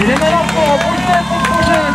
Jdeme na to, pojďte podpořit!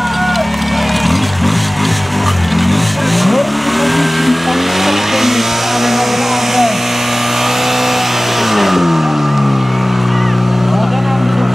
Vláda nám to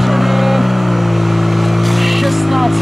16,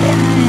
první